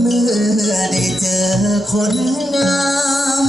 เมื่อได้เจอคนงาม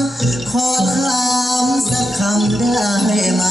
ขอถามสักคำได้ไหม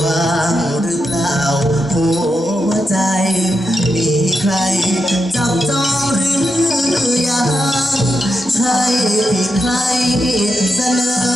ว่างหรือเปล่าหัวใจ มีใครจับจองหรือยัง ใช่ผิดใครเสนอ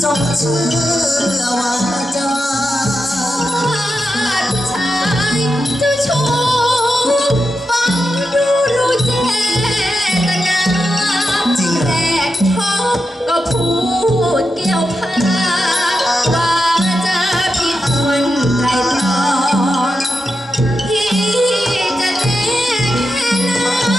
总是เ弯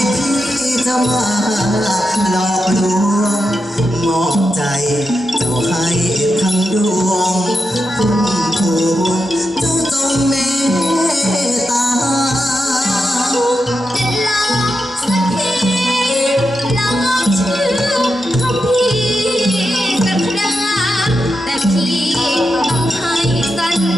ที่จะมาหลอกลวงมองใจเจ้าให้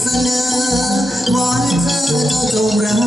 เสนอวอนเธอต้องจงรับ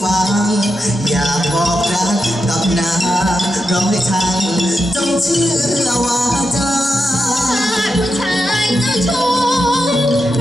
ฟัง อย่าบอกรักกับนาร้องให้ทางจงเชื่อว่าจาผู้ชายเจ้าชู้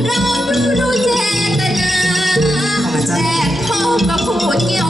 เรารู้รู้แย่แต่นาแรกพ่อก็พูดเกี่ยว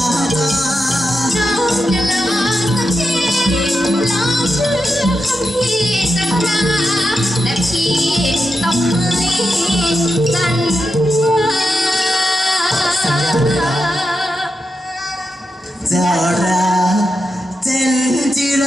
자라 젠지라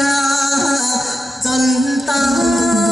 전당이